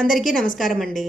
అందరికీ నమస్కారం అండి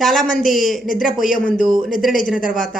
చాలామంది నిద్రపోయే ముందు నిద్ర లేచిన తర్వాత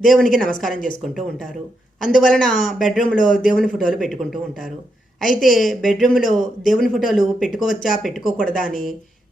దేవునికి నమస్కారం చేసుకుంటూ ఉంటారు. అందువలన బెడ్రూమ్లో దేవుని ఫోటోలు పెట్టుకుంటూ ఉంటారు. అయితే బెడ్రూమ్లో దేవుని ఫోటోలు పెట్టుకోవచ్చా పెట్టుకోకూడదా అని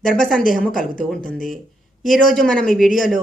దర్భ సందేహము కలుగుతూ ఉంటుంది. ఈరోజు మనం ఈ వీడియోలో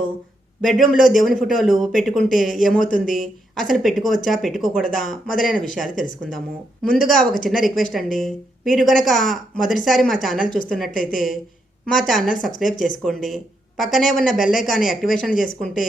బెడ్రూమ్లో దేవుని ఫోటోలు పెట్టుకుంటే ఏమవుతుంది అసలు పెట్టుకోవచ్చా పెట్టుకోకూడదా మొదలైన విషయాలు తెలుసుకుందాము. ముందుగా ఒక చిన్న రిక్వెస్ట్ అండి. మీరు గనక మొదటిసారి మా ఛానల్ చూస్తున్నట్లయితే మా ఛానల్ సబ్స్క్రైబ్ చేసుకోండి. పక్కనే ఉన్న బెల్ ఐకాన్ యాక్టివేషన్ చేసుకుంటే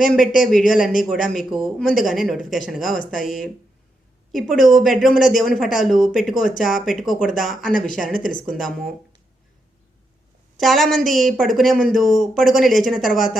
మేము పెట్టే వీడియోలన్నీ కూడా మీకు ముందుగానే నోటిఫికేషన్గా వస్తాయి. ఇప్పుడు బెడ్రూమ్లో దేవుని ఫటాలు పెట్టుకోవచ్చా పెట్టుకోకూడదా అన్న విషయాలను తెలుసుకుందాము. చాలామంది పడుకునే ముందు పడుకొని లేచిన తర్వాత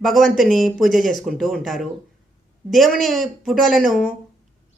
భగవంతుని పూజ చేసుకుంటూ ఉంటారు. దేవుని ఫోటోలను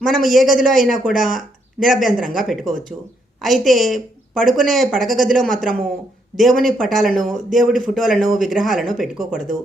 మనం ఏ గదిలో అయినా కూడా నిరభ్యంతరంగా పెట్టుకోవచ్చు. అయితే పడుకునే పడక గదిలో మాత్రము దేవుని పటాలను దేవుడి ఫోటోలను విగ్రహాలను పెట్టుకోకూడదు.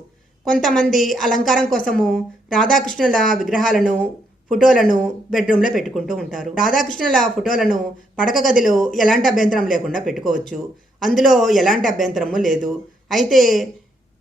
కొంతమంది అలంకారం కోసము రాధాకృష్ణుల విగ్రహాలను ఫోటోలను బెడ్రూమ్లో పెట్టుకుంటూ ఉంటారు. రాధాకృష్ణుల ఫోటోలను పడక గదిలో ఎలాంటి అభ్యంతరం లేకుండా పెట్టుకోవచ్చు. అందులో ఎలాంటి అభ్యంతరము లేదు. అయితే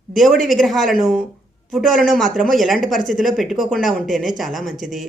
దేవుడి విగ్రహాలను ఫోటోలను మాత్రము ఎలాంటి పరిస్థితిలో పెట్టుకోకుండా ఉంటేనే చాలా మంచిది.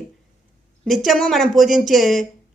నిత్యము మనం పూజించే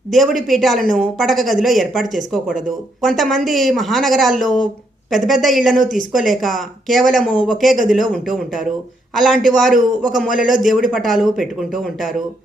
దేవుడి పీఠాలను పడక గదిలో ఏర్పాటు చేసుకోకూడదు. కొంతమంది మహానగరాల్లో పెద్ద పెద్ద ఇళ్ళను తీసుకోలేక కేవలము ఒకే గదిలో ఉంటూ ఉంటారు. అలాంటి వారు ఒక మూలలో దేవుడి పటాలు పెట్టుకుంటూ ఉంటారు.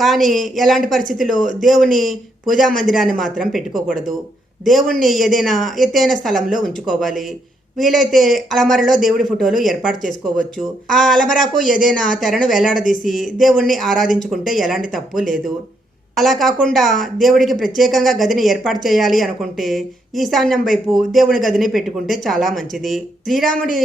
కానీ ఎలాంటి పరిస్థితుల్లో దేవుని పూజా మందిరాన్ని మాత్రం పెట్టుకోకూడదు. దేవుణ్ణి ఏదైనా ఎత్తైన స్థలంలో ఉంచుకోవాలి. వీలైతే అలమరలో దేవుడి ఫోటోలు ఏర్పాటు చేసుకోవచ్చు. ఆ అలమరకు ఏదైనా తెరను వేలాడదీసి దేవుణ్ణి ఆరాధించుకుంటే ఎలాంటి తప్పు లేదు. అలా కాకుండా దేవుడికి ప్రత్యేకంగా గదిని ఏర్పాటు చేయాలి అనుకుంటే ఈశాన్యం వైపు దేవుని గదిని పెట్టుకుంటే చాలా మంచిది. శ్రీరాముడి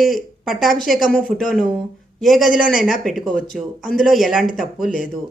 పట్టాభిషేకము ఫోటోను ఏ గదిలోనైనా పెట్టుకోవచ్చు. అందులో ఎలాంటి తప్పు లేదు.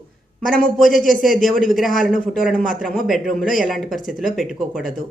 మనము పూజ చేసే దేవుడి విగ్రహాలను ఫోటోలను మాత్రము బెడ్రూమ్లో ఎలాంటి పరిస్థితిలో పెట్టుకోకూడదు.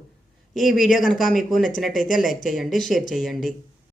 ఈ వీడియో కనుక మీకు నచ్చినట్టయితే లైక్ చేయండి షేర్ చేయండి.